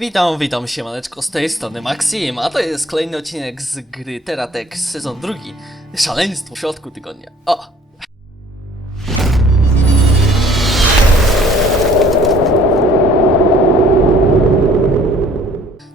Witam, witam siemaneczko, z tej strony Maxim, a to jest kolejny odcinek z gry Teratek sezon drugi. Szaleństwo w środku tygodnia. O!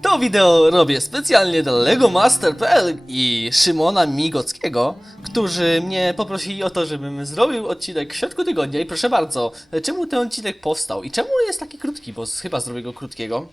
To wideo robię specjalnie dla LegoMaster.pl i Szymona Migockiego, którzy mnie poprosili o to, żebym zrobił odcinek w środku tygodnia i proszę bardzo, czemu ten odcinek powstał i czemu jest taki krótki, bo chyba zrobię go krótkiego.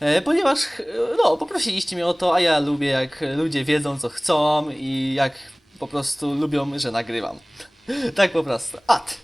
E, Ponieważ, e, no, poprosiliście mnie o to, a ja lubię jak ludzie wiedzą co chcą i jak po prostu lubią, że nagrywam. tak po prostu. At.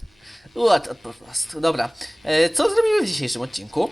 What, at po prostu. Dobra. E, Co zrobimy w dzisiejszym odcinku?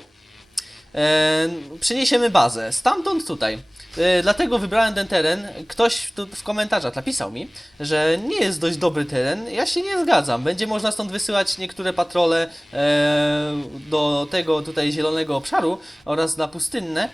Przyniesiemy bazę stamtąd tutaj. E, dlatego wybrałem ten teren. Ktoś w komentarzach napisał mi, że nie jest dość dobry teren. Ja się nie zgadzam. Będzie można stąd wysyłać niektóre patrole e, do tego tutaj zielonego obszaru oraz na pustynne.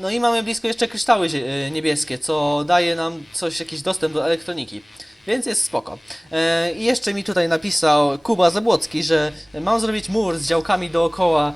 No i mamy blisko jeszcze kryształy e, niebieskie, co daje nam coś, jakiś dostęp do elektroniki. Więc jest spoko. I jeszcze mi tutaj napisał Kuba Zabłocki, że mam zrobić mur z działkami dookoła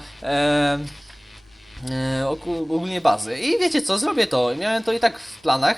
ogólnie bazy. I wiecie co, zrobię to. Miałem to i tak w planach.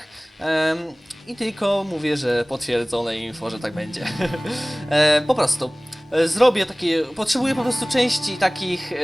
I tylko mówię, że potwierdzone info, że tak będzie. e, po prostu. e, Zrobię takie, potrzebuję po prostu części takich e,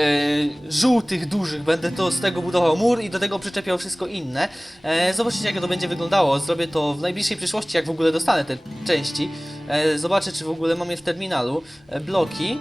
żółtych, dużych. Będę to z tego budował mur i do tego przyczepiał wszystko inne. E, zobaczycie jak to będzie wyglądało. Zrobię to w najbliższej przyszłości, jak w ogóle dostanę te części. E, zobaczę czy w ogóle mam je w terminalu. E, bloki.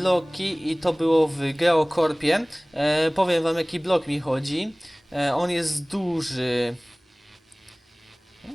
Bloki i to było w Geokorpie. E, powiem wam jaki blok mi chodzi. E, on jest duży.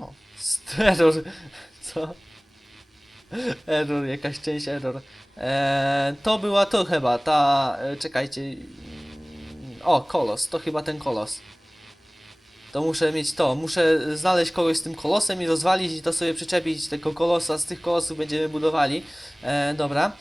O, error. Co? Error, jakaś część error. E, to była to chyba, ta... E, czekajcie. O, kolos, to chyba ten kolos. To muszę mieć to, muszę znaleźć kogoś z tym kolosem i rozwalić i to sobie przyczepić tego kolosa, z tych kolosów będziemy budowali. E, dobra.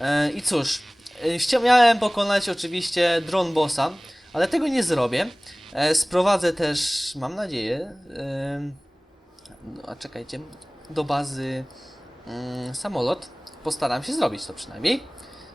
E, I cóż, e, chcia- miałem pokonać oczywiście Drone Bossa, ale tego nie zrobię. E, sprowadzę też, mam nadzieję, no, a czekajcie, do bazy mm, samolot. Postaram się zrobić to przynajmniej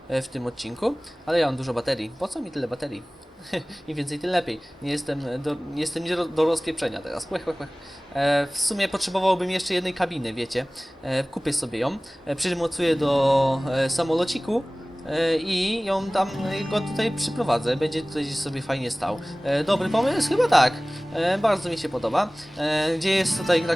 w tym odcinku, ale ja mam dużo baterii. Po co mi tyle baterii? Im więcej, tym lepiej. Nie jestem do, nie jestem do, do rozpieprzenia teraz. Łech, łech, łech. E, w sumie potrzebowałbym jeszcze jednej kabiny, wiecie. E, kupię sobie ją, e, przymocuję do e, samolociku e, i ją tam e, go tutaj przyprowadzę. Będzie tutaj sobie fajnie stał. E, dobry pomysł? Chyba tak. E, bardzo mi się podoba. E, gdzie jest tutaj ta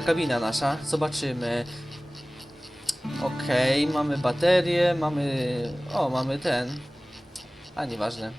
kabina nasza? Zobaczymy. Okej, mamy baterię, mamy... O, mamy ten. A, nieważne.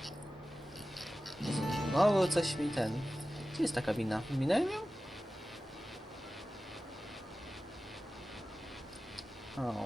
Znowu coś mi ten... Gdzie jest ta kabina? Minąłem ją? O.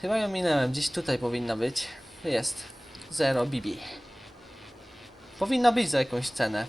Chyba ją minąłem, gdzieś tutaj powinna być. Jest. Zero Bibi. Powinna być za jakąś cenę.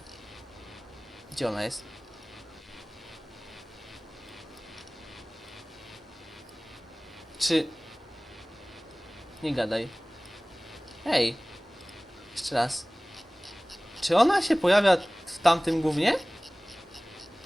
Gdzie ona jest? Czy... Nie gadaj. Ej. Jeszcze raz. Czy ona się pojawia w tamtym głównie?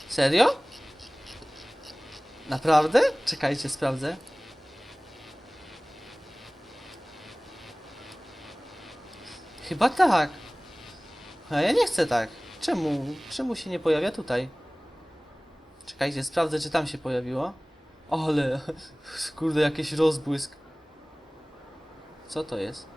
Serio? Naprawdę? Czekajcie, sprawdzę. Chyba tak. A ja nie chcę tak. Czemu? Czemu się nie pojawia tutaj? Czekajcie, sprawdzę, czy tam się pojawiło. Ale, kurde, jakiś rozbłysk. Co to jest?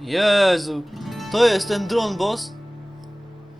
Jezu, to jest ten dron boss?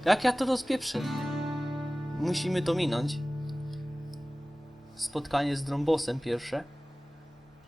Jak ja to rozpieprzę? Musimy to minąć. Spotkanie z drąbosem pierwsze.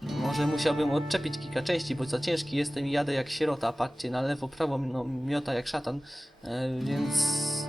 Może musiałbym odczepić kilka części, bo za ciężki jestem i jadę jak sierota. Patrzcie na lewo, prawo, no, miota jak szatan. E, więc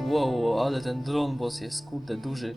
wow, ale ten dron boss jest kurde duży.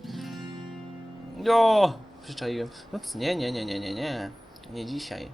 Jo! Przyczaiłem. Ups, nie, nie, nie, nie, nie, nie. Nie dzisiaj.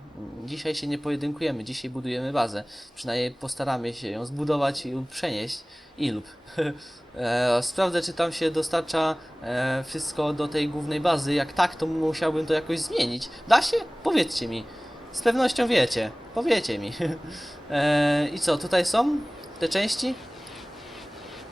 Dzisiaj się nie pojedynkujemy, dzisiaj budujemy bazę. Przynajmniej postaramy się ją zbudować i przenieść. I lub. e, sprawdzę, czy tam się dostarcza e, wszystko do tej głównej bazy. Jak tak, to musiałbym to jakoś zmienić. Da się? Powiedzcie mi. Z pewnością wiecie. Powiecie mi. e, I co, tutaj są te części?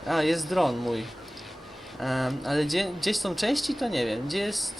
A, jest dron mój. Ale gdzie, gdzieś są części, to nie wiem. Gdzie jest...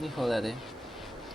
Ni cholery.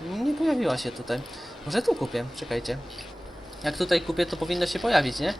Nie pojawiła się tutaj. Może tu kupię, czekajcie. Jak tutaj kupię, to powinno się pojawić, nie?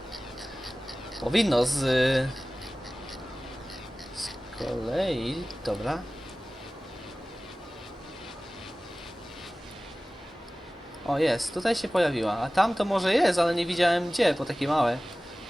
Powinno z... Z kolei... Dobra. O, jest. Tutaj się pojawiła. A tam to może jest, ale nie widziałem gdzie, bo takie małe.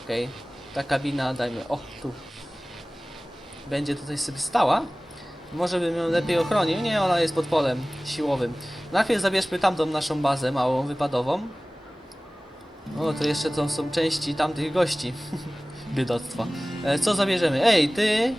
Okej. Ta kabina, dajmy... O, tu. Będzie tutaj sobie stała. Może bym ją lepiej ochronił. Nie, ona jest pod polem siłowym. Najpierw zabierzmy tamtą naszą bazę małą, wypadową. O, to jeszcze to są części tamtych gości. Biedactwa. E, co zabierzemy? Ej, ty...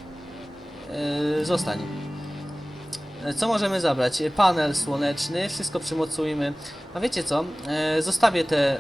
E, zostań. E, Co możemy zabrać? E, Panel słoneczny, wszystko przymocujmy. A wiecie co? E, zostawię te...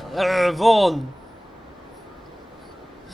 E, won!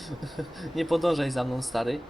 Nie podążaj za mną, stary.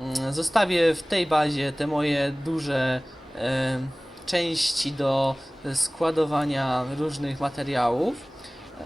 Mm, Zostawię w tej bazie te moje duże e, części do składowania różnych materiałów.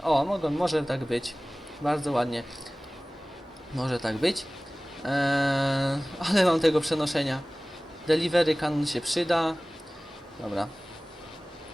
O, mogą, może tak być. Bardzo ładnie. Może tak być. Eee, ale mam tego przenoszenia. Delivery canon się przyda. Dobra.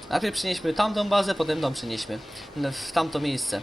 Najpierw przynieśmy tamtą bazę, potem tą przynieśmy. W tamto miejsce.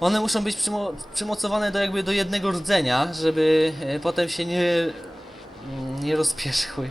One muszą być przymo przymocowane do jakby do jednego rdzenia, żeby e, potem się nie, nie rozpierzchły.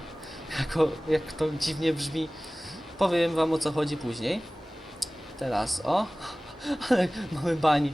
Jako, jak to dziwnie brzmi. Powiem wam o co chodzi później. Teraz, o. Ale mamy bani.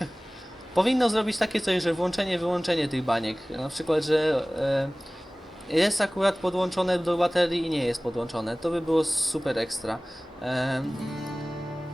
Powinno zrobić takie coś, że włączenie, wyłączenie tych baniek. Na przykład, że e, jest akurat podłączone do baterii i nie jest podłączone. To by było super ekstra. E,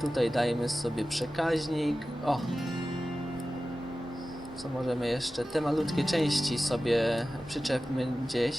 tutaj dajmy sobie przekaźnik. O! Co możemy jeszcze? Te malutkie części sobie przyczepmy gdzieś.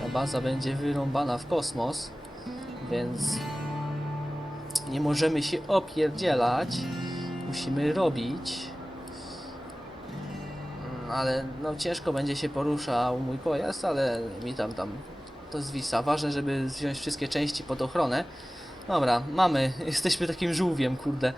Ta baza będzie wyrąbana w kosmos, więc nie możemy się opierdzielać. Musimy robić. Mm, Ale no ciężko będzie się poruszał mój pojazd, ale mi tam tam to zwisa. Ważne, żeby wziąć wszystkie części pod ochronę. Dobra, mamy. Jesteśmy takim żółwiem, kurde.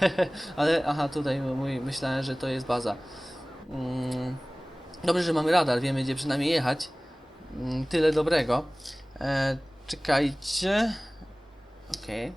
ale aha, tutaj mój, myślałem, że to jest baza. Mm, dobrze, że mamy radar, wiemy gdzie przynajmniej jechać. Mm, tyle dobrego. E, czekajcie. Okej.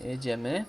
Jedziemy.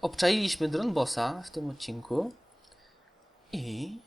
Obczailiśmy Drone Bossa w tym odcinku i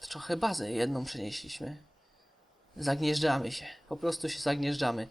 trochę bazę jedną przenieśliśmy. Zagnieżdżamy się. Po prostu się zagnieżdżamy.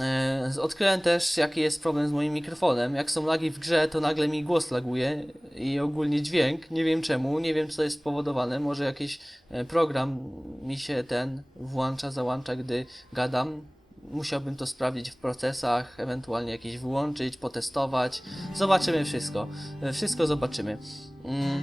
E, odkryłem też, jaki jest problem z moim mikrofonem. Jak są lagi w grze, to nagle mi głos laguje i ogólnie dźwięk. Nie wiem czemu, nie wiem co jest spowodowane. Może jakiś e, program mi się ten włącza, załącza, gdy gadam. Musiałbym to sprawdzić w procesach, ewentualnie jakieś wyłączyć, potestować. Zobaczymy wszystko. E, Wszystko zobaczymy. Mm.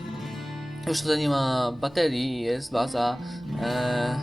Już tutaj nie ma baterii, jest baza e,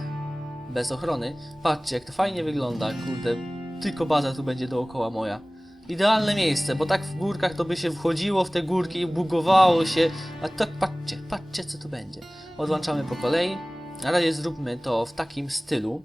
bez ochrony. Patrzcie, jak to fajnie wygląda, kurde. Tylko baza tu będzie dookoła moja. Idealne miejsce, bo tak w górkach to by się wchodziło w te górki i bugowało się. A tak patrzcie, patrzcie co tu będzie. Odłączamy po kolei. Na razie zróbmy to w takim stylu,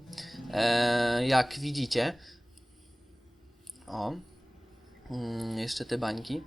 e, jak widzicie. O. Mm, jeszcze te bańki.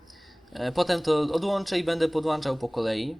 E, potem to odłączę i będę podłączał po kolei.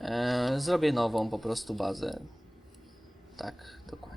E, zrobię nową po prostu bazę. Tak, dokładnie.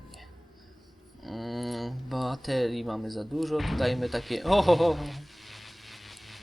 Mm, baterii mamy za dużo. Dajmy takie. O, ho, ho.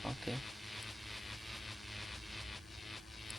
Okej.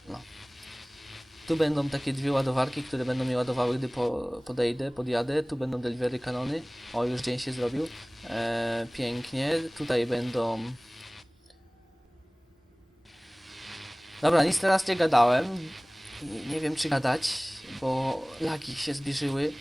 No. Tu będą takie dwie ładowarki, które będą mnie ładowały, gdy po, podejdę, podjadę. Tu będą delivery kanony. O, już dzień się zrobił. E, pięknie. Tutaj będą. Dobra, nic teraz nie gadałem. Nie, nie wiem czy gadać, bo lagi się zbliżyły.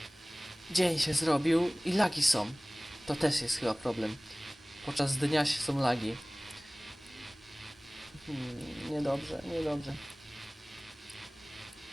Dzień się zrobił i lagi są. To też jest chyba problem. Podczas dnia się są lagi. Hmm, niedobrze, niedobrze.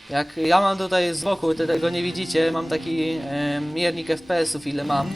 Jak ja mam tutaj z boku, ty tego nie widzicie, mam taki e, miernik FPS-ów ile mam.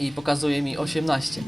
I pokazuje mi 18.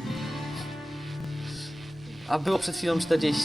A było przed chwilą 40.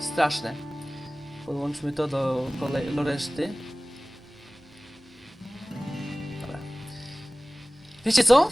Straszne. Podłączmy to do, do reszty. Wiecie co?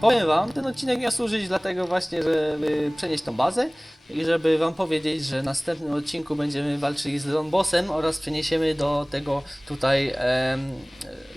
Powiem wam, ten odcinek miał służyć dlatego właśnie, żeby przenieść tą bazę i żeby wam powiedzieć, że w następnym odcinku będziemy walczyli z Lon Bossem oraz przeniesiemy do tego tutaj em,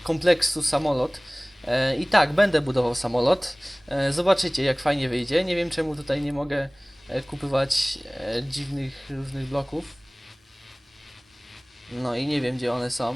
kompleksu samolot. E, I tak, będę budował samolot. E, zobaczycie, jak fajnie wyjdzie. Nie wiem, czemu tutaj nie mogę e, kupywać e, dziwnych różnych bloków. No i nie wiem, gdzie one są.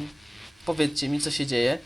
Powiedzcie mi, co się dzieje.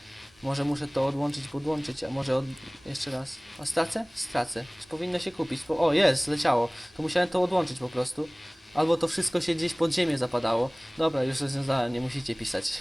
Może muszę to odłączyć, podłączyć, a może od... jeszcze raz. A stracę? Stracę. Powinno się kupić. O, jest, leciało. To musiałem to odłączyć po prostu. Albo to wszystko się gdzieś pod ziemię zapadało. Dobra, już rozwiązałem, nie musicie pisać.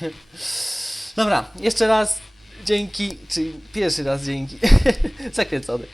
Dobra, jeszcze raz dzięki, czyli pierwszy raz dzięki. Zakręcony.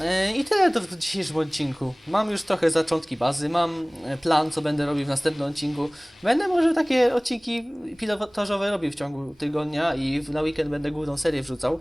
E, I tyle to w dzisiejszym odcinku. Mam już trochę zaczątki bazy, mam e, plan, co będę robił w następnym odcinku. Będę może takie odcinki pilotażowe robił w ciągu tygodnia i na weekend będę główną serię wrzucał.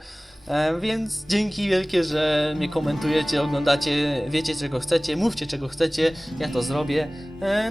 E, Więc dzięki wielkie, że mnie komentujecie, oglądacie, wiecie czego chcecie, mówcie czego chcecie, ja to zrobię.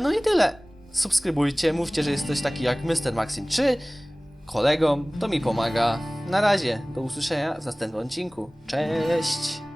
No i tyle. Subskrybujcie, mówcie, że jest ktoś taki jak Mr. Maxim 3 kolegom, to mi pomaga. Na razie, do usłyszenia w następnym odcinku. Cześć!